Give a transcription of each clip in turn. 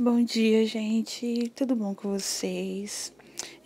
Bom dia, gente. Tudo bom com vocês?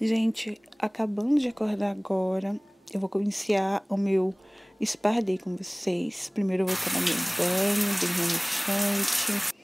Gente, acabando de acordar agora, eu vou iniciar o meu Spa Day com vocês. Primeiro eu vou tomar meu banho, bem relaxante.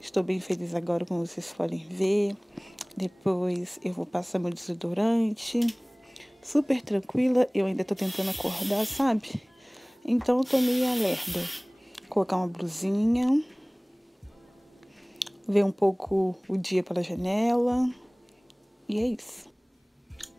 Estou bem feliz agora, como vocês podem ver. Depois eu vou passar meu desodorante. Super tranquila, eu ainda tô tentando acordar, sabe? Então eu tô meio alerta. Colocar uma blusinha ver um pouco o dia pela janela. E é isso.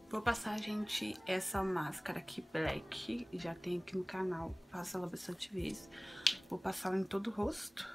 Vou passar, gente, essa máscara aqui black. Já tem aqui no canal. Passo ela bastante vezes. Vou passar ela em todo o rosto.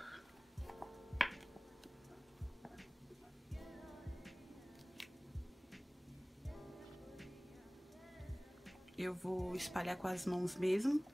Eu vou espalhar com as mãos mesmo.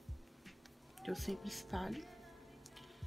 Eu sempre espalho.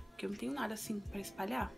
Porque eu não tenho nada assim pra espalhar.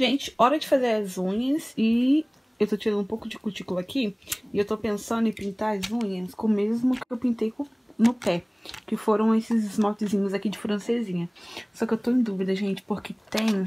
Gente, hora de fazer as unhas e eu tô tirando um pouco de cutícula aqui e eu tô pensando em pintar as unhas com o mesmo que eu pintei no pé, que foram esses esmaltezinhos aqui de francesinha. Só que eu tô em dúvida, gente, porque tem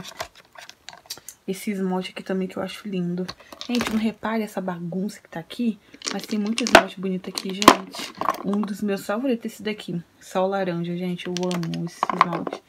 esse esmalte aqui também que eu acho lindo. Gente, não repare essa bagunça que tá aqui, mas tem muito esmalte bonito aqui, gente. Um dos meus favoritos é esse daqui, Sol Laranja, gente. Eu amo esse esmalte.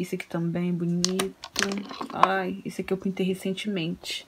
Esse aqui também é bonito. Ai, esse aqui eu pintei recentemente.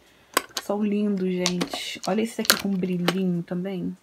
Sol lindo, gente. Olha esse aqui com brilhinho também.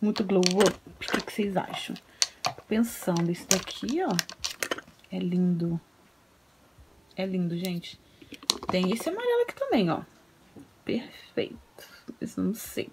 Muito glow up. O que, que vocês acham? Tô pensando, esse daqui, ó. É lindo. É lindo, gente. Tem esse amarelo aqui também, ó. Perfeito. Esse eu não sei.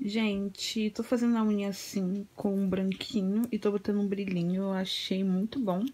Gente, tô fazendo a unha assim, com um branquinho e tô botando um brilhinho. Eu achei muito bom.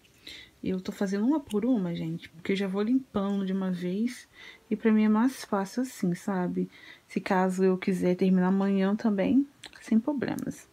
Eu tô fazendo uma por uma, gente, porque eu já vou limpando de uma vez. E pra mim é mais fácil assim, sabe? Se caso eu quiser terminar amanhã também, sem problemas.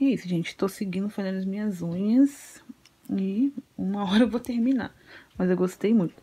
E é isso, gente. Tô seguindo fazendo as minhas unhas. E uma hora eu vou terminar. Mas eu gostei muito.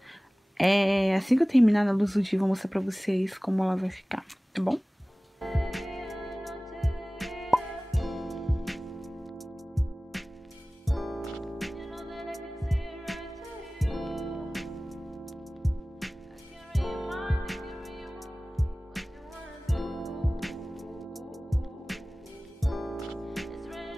É, assim que eu terminar na luz do dia, eu vou mostrar pra vocês como ela vai ficar, tá bom?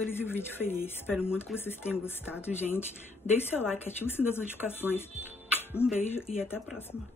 Amores, e o vídeo foi esse. Espero muito que vocês tenham gostado, gente. Deixe seu like, ative o sininho das notificações. Um beijo e até a próxima.